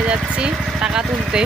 ব্যাংকে যাচ্ছি টাকা তুলতে।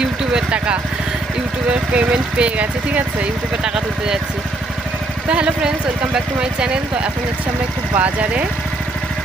ইউটিউবের টাকা। ইউটিউবের পেমেন্ট পেয়ে গেছে ঠিক আছে? ইউটিউবে টাকা তুলতে যাচ্ছি। তো hello friends welcome back to my channel তো এখন যাচ্ছি আমরা একটু বাজারে।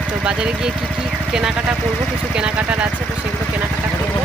তো বাজারে গিয়ে কি কি কেনাকাটা করব? কিছু কেনাকাটার আছে তো সেগুলো কেনাকাটা করব।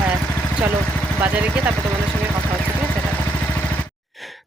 হ্যাঁ চলো বাজারে গিয়ে তারপর তোমাদের সঙ্গে কথা হচ্ছে ঠিক আছে টাটা।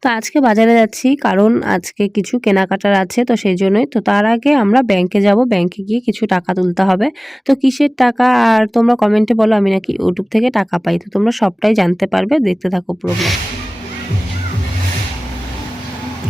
তো আজকে বাজারে যাচ্ছি কারণ আজকে কিছু কেনাকাটার আছে তো সেই জন্যই। তো তার আগে আমরা ব্যাংকে যাব ব্যাংকে গিয়ে কিছু টাকা তুলতে হবে। তো কিসের টাকা? আর তোমরা কমেন্টে বলো আমি নাকি ইউটিউব থেকে টাকা পাই। তো তোমরা সবটাই জানতে পারবে দেখতে থাকো প্রোগ্রাম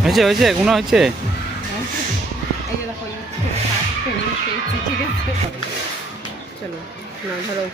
হয়েছে হয়েছে কোনো হয়েছে। চলো না ধরো।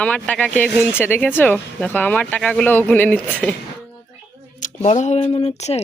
আমার টাকা কে গুনছে, দেখেছ? দেখো, আমার টাকাগুলো ও গুনে নিচ্ছে। বড় হবে মনে হচ্ছে?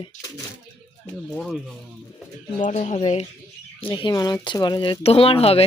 হবে বড় হবে দেখি মনে হচ্ছে বড় যাবে। তোমার হবে।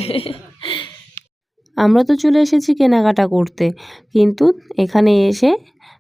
আমরা তো চলে এসেছি কেনাকাটা করতে, কিন্তু এখানে এসে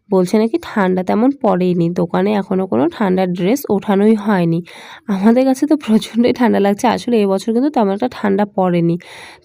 বলছে নাকি ঠান্ডা তেমন পড়েইনি। দোকানে এখনও কোনো ঠান্ডার ড্রেস ওঠানোই হয়নি। আমাদের কাছে তো প্রচণ্ডই ঠান্ডা লাগছে। আসলে এবছর কিন্তু তেমন একটা ঠান্ডা পড়েনি।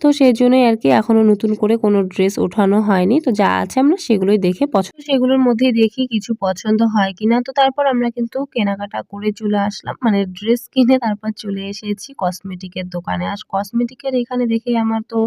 তো সেই জন্যই আর কি এখনও নতুন করে কোনো ড্রেস ওঠানো হয়নি। তো যা আছে আমরা সেগুলোই দেখে পছন্দ সেগুলোর মধ্যেই দেখি কিছু পছন্দ হয় কিনা। তো তারপর আমরা কিন্তু কেনাকাটা করে চলে আসলাম। মানে ড্রেস কিনে তারপর চলে এসেছি কসমেটিকের দোকানে। আর কসমেটিকের এখানে দেখে আমার তো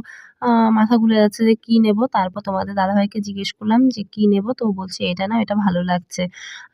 মাথা ঘুরে যাচ্ছে যে কি নেব? তারপর তোমাদের দাদাভাইকে জিজ্ঞেস করলাম যে কি নেব? তো বলছে, এটা না এটা ভালো লাগছে।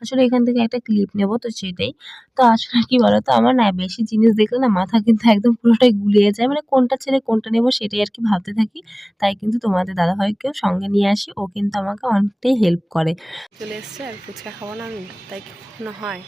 আসলে এখান থেকে একটা ক্লিপ নেব তো সেটাই। তো আসলে কি বলো তো আমার না বেশি জিনিস দেখলে না মাথা কিন্তু একদম পুরোটাই গুলিয়ে যায়। মানে কোনটা ছেড়ে কোনটা নেব সেটাই আর কি ভাবতে থাকি। তাই কিন্তু তোমাদের দাদাভাইকেও সঙ্গে নিয়ে আসি। ও কিন্তু আমাকে অনেকটাই হেল্প করে। চলে এসছে আর ফুচকা খাব না আমি, তাই কখনো হয়?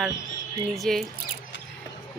আর নিজে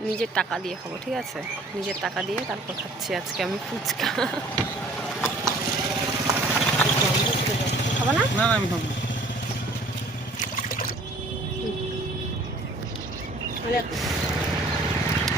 নিজের টাকা দিয়ে খাব ঠিক আছে? নিজের টাকা দিয়ে তারপর খাচ্ছি আজকে আমি ফুচকা। খাব না? না আমি খাব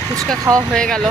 ফুচকা খাওয়া হয়ে গেল।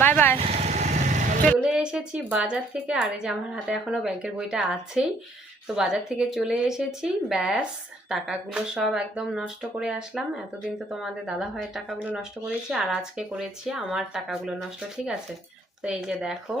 Bye bye. চলে এসেছি বাজার থেকে আর এই যে আমার হাতে এখনও ব্যাংকের বইটা আছেই তো বাজার থেকে চলে এসেছি ব্যাস। টাকাগুলো সব একদম নষ্ট করে আসলাম। এতদিন তো তোমাদের দাদা ভাইয়ের টাকাগুলো নষ্ট করেছি, আর আজকে করেছি, আমার টাকাগুলো নষ্ট, ঠিক আছে? তো এই যে দেখো,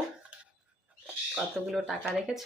কতগুলো টাকা দেখেছ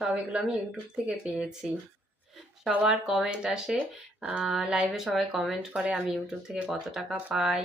সব এগুলো আমি ইউটিউব থেকে পেয়েছি। সবার কমেন্ট আসে লাইভে সবাই কমেন্ট করে, আমি ইউটিউব থেকে কত টাকা পাই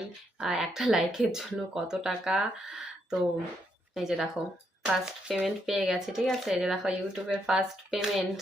একটা লাইকের জন্য কত টাকা। তো এই যে দেখো ফার্স্ট পেমেন্ট পেয়ে গেছে, ঠিক আছে? এই যে দেখো, ইউটিউবের ফার্স্ট পেমেন্ট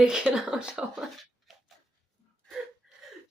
দেখে নাও সবাই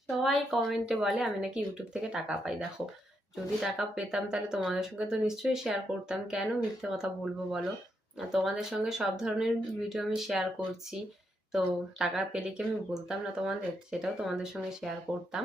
সবাই কমেন্টে বলে, আমি নাকি ইউটিউব থেকে টাকা পাই। দেখো, যদি টাকা পেতাম তাহলে তোমাদের সঙ্গে তো নিশ্চয়ই শেয়ার করতাম। কেন মিথ্যে কথা বলব বলো? তোমাদের সঙ্গে সব ধরনের ভিডিও আমি শেয়ার করছি। তো টাকা পেলে কি আমি বলতাম না তোমাদের? সেটাও তোমাদের সঙ্গে শেয়ার করতাম।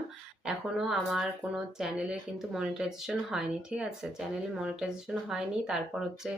এখনও আমার কোনো চ্যানেলে কিন্তু মনিটাইজেশন হয়নি, ঠিক আছে? চ্যানেলে মনিটাইজেশন হয়নি। তারপর হচ্ছে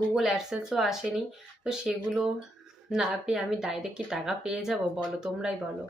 গুগল অ্যাডসেন্সও আসেনি। তো সেগুলো না পেয়ে আমি ডাইরেক্ট কি টাকা পেয়ে যাব? বলো, তোমরাই বলো।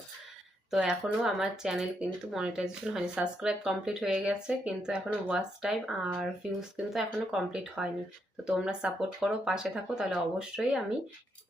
তো এখনও আমার চ্যানেল কিন্তু মনিটাইজেশন হয়নি। সাবস্ক্রাইব কমপ্লিট হয়ে গেছে, কিন্তু এখনও ওয়াচ টাইম আর ভিউজ কিন্তু এখনও কমপ্লিট হয়নি। তো তোমরা সাপোর্ট করো, পাশে থাকো, তাহলে অবশ্যই আমি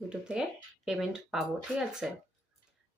ইউটিউব থেকে পেমেন্ট পাবো, ঠিক আছে?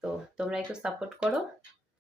তো তোমরা একটু সাপোর্ট করো,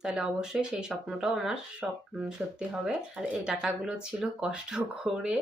তাহলে অবশ্যই সেই স্বপ্নটাও আমার সব সত্যি হবে। আর এই টাকাগুলো ছিল কষ্ট করে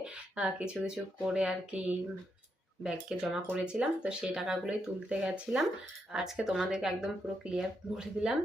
কিছু কিছু করে আর কি ব্যাগকে জমা করেছিলাম, তো সেই টাকাগুলোই তুলতে গেছিলাম। আজকে তোমাদেরকে একদম পুরো ক্লিয়ার বলে দিলাম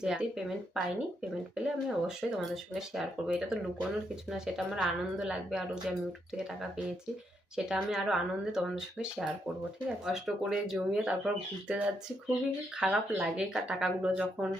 যে আমি পেমেন্ট পাইনি। পেমেন্ট পেলে আমি অবশ্যই তোমাদের সঙ্গে শেয়ার করব। এটা তো লুকোনোর কিছু না, সেটা আমার আনন্দ লাগবে আরও যে আমি ইউটিউব থেকে টাকা পেয়েছি, সেটা আমি আরও আনন্দে তোমাদের সঙ্গে শেয়ার করব, ঠিক আছে? কষ্ট করে জমিয়ে তারপর ঘুরতে যাচ্ছি। খুবই খারাপ লাগে টাকাগুলো যখন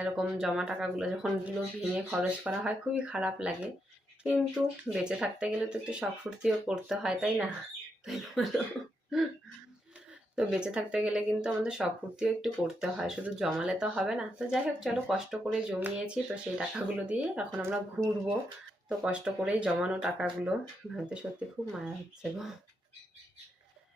এরকম জমা টাকাগুলো যখনগুলো ভেঙে খরচ করা হয়, খুবই খারাপ লাগে। কিন্তু বেঁচে থাকতে গেলে তো একটু শখ ফুর্তিও করতে হয়, তাই না? তাই? তো বেঁচে থাকতে গেলে কিন্তু আমাদের সব ফুর্তিও একটু করতে হয়, শুধু জমালে তো হবে না। তো যাই হোক, চলো কষ্ট করে জমিয়েছি, তো সেই টাকাগুলো দিয়ে এখন আমরা ঘুরবো। তো কষ্ট করেই জমানো টাকাগুলো ভাবতে সত্যি খুব মায়া হচ্ছে গো।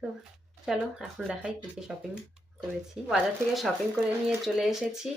তো চলো, এখন দেখাই কী কী শপিং করেছি। বাজার থেকে শপিং করে নিয়ে চলে এসেছি।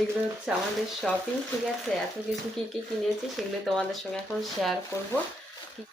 এগুলো হচ্ছে আমাদের শপিং ঠিক আছে? এত কিছু কী কী কিনেছি, সেগুলো তোমাদের সঙ্গে এখন শেয়ার করব।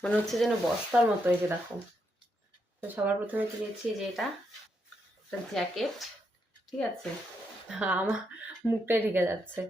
মনে হচ্ছে যেন বস্তার মতো এই যে দেখো। তো সবার প্রথমে কিনেছি যে এটা? একটা জ্যাকেট, ঠিক আছে? আমার মুখটাই ঢেকে যাচ্ছে।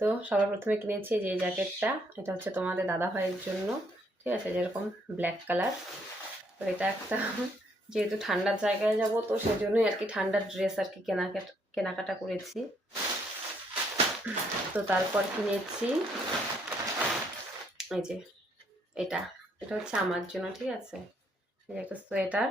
তো সবার প্রথমে কিনেছি যে জ্যাকেটটা? এটা হচ্ছে তোমাদের দাদা ভাইয়ের জন্য, ঠিক আছে? যেরকম ব্ল্যাক কালার। তো এটা একটা, যেহেতু ঠান্ডার জায়গায় যাব, তো সেজন্যই আর কি ঠান্ডার ড্রেস আর কি কেনাকাটা কেনাকাটা করেছি। তো তারপর কিনেছি এই যে, এটা। এটা হচ্ছে আমার জন্য, ঠিক আছে? এই একটা সোয়েটার।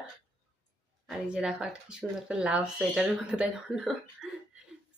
আর এই যে দেখো, একটা কি সুন্দর একটা লাভ সোয়েটারের মধ্যে তাই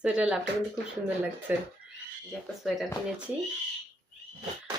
সোয়েটার লাভটা কিন্তু খুব সুন্দর লাগছে। যে একটা সোয়েটার কিনেছি।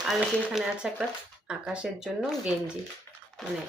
আর যে এখানে আছে একটা আকাশের জন্য গেঞ্জি। মানে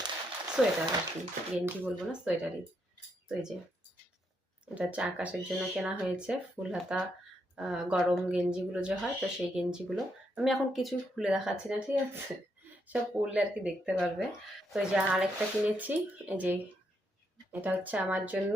সোয়েটার আর কি। গেঞ্জি বলব না, সোয়েটারই। তো এই যে, এটা হচ্ছে আকাশের জন্য কেনা হয়েছে। ফুল হাতা গরম গেঞ্জিগুলো যে হয়, তো সেই গেঞ্জিগুলো আমি এখন কিছুই খুলে দেখাচ্ছি না, ঠিক আছে? সব পরলে আর কি দেখতে পারবে। তো যে আরেকটা কিনেছি, এই যে এটা হচ্ছে আমার জন্য।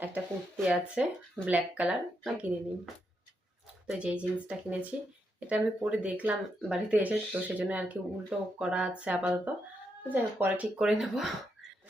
একটা কুর্তি আছে ব্ল্যাক কালার না কিনে নিই। তো যে জিন্সটা কিনেছি, এটা আমি পরে দেখলাম বাড়িতে এসে, তো সেজন্য আর কি উল্টো করা আছে আপাতত। যাই পরে ঠিক করে নেব।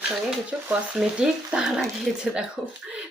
সঙ্গে কিছু কসমেটিক তার লাগিয়েছে দেখো,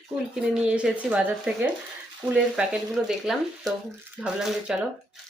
কুল কিনে নিয়ে এসেছি বাজার থেকে। কুলের প্যাকেটগুলো দেখলাম, তো ভাবলাম যে চলো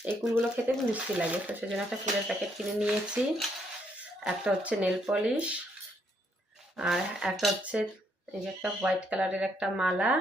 এই কুলগুলো খেতে মিষ্টি লাগে। তো সেজন্য একটা কুলের প্যাকেট কিনে নিয়েছি। একটা হচ্ছে নেল পলিশ আর একটা হচ্ছে এই যে একটা হোয়াইট কালারের একটা মালা,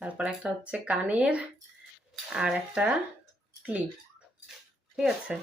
তারপর একটা হচ্ছে কানের আর একটা ক্লিপ, ঠিক আছে?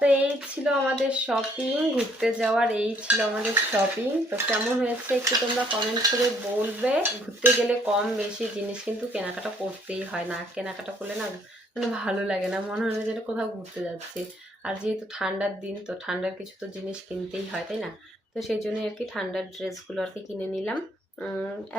তো এই ছিল আমাদের শপিং ঘুরতে যাওয়ার এই ছিল আমাদের শপিং তো কেমন হয়েছে একটু তোমরা কমেন্ট করে বলবে। ঘুরতে গেলে কম বেশি জিনিস কিন্তু কেনাকাটা করতেই হয় না। কেনাকাটা করলে না মানে ভালো লাগে না, মনে হয় না যেন কোথাও ঘুরতে যাচ্ছি। আর যেহেতু ঠান্ডার দিন, তো ঠান্ডার কিছু তো জিনিস কিনতেই হয়, তাই না? তো সেই জন্যই আর কি ঠান্ডার ড্রেসগুলো আর কি কিনে নিলাম।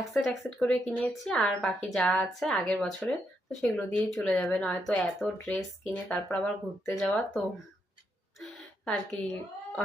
এক সেট এক সেট করে কিনেছি। আর বাকি যা আছে আগের বছরে তো সেগুলো দিয়েই চলে যাবে। নয়তো এত ড্রেস কিনে তারপর আবার ঘুরতে যাওয়া, তো আর কি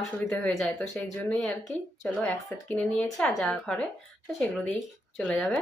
অসুবিধা হয়ে যায়। তো সেই জন্যই আর কি, চলো এক সেট কিনে নিয়েছে আর যা ঘরে, তো সেগুলো দিয়েই চলে যাবে।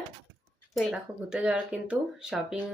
তো এই দেখো ঘুরতে যাওয়ার কিন্তু শপিং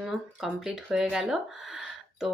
কমপ্লিট হয়ে গেল। তো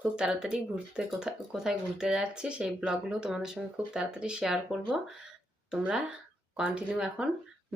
খুব তাড়াতাড়ি ঘুরতে কোথায় কোথায় ঘুরতে যাচ্ছি সেই ব্লগগুলো তোমাদের সঙ্গে খুব তাড়াতাড়ি শেয়ার করব। তোমরা কন্টিনিউ এখন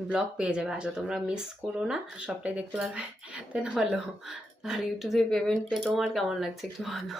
ব্লগ পেয়ে যাবে। আচ্ছা তোমরা মিস করো না, সবটাই দেখতে পারবে। তাই না বলো, আর ইউটিউবে পেমেন্ট পেয়ে তোমার কেমন লাগছে একটু বলো।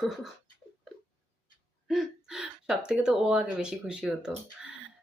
সব থেকে তো ও আগে বেশি খুশি হতো।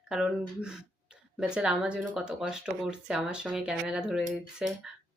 কারণ বেচারা আমার জন্য কত কষ্ট করছে, আমার সঙ্গে ক্যামেরা ধরে দিচ্ছে,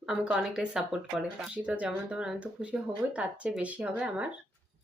আমাকে অনেকটাই সাপোর্ট করে। খুশি তো যেমন তেমন আমি তো খুশি হবই, তার চেয়ে বেশি হবে আমার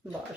বর।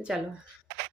চলো।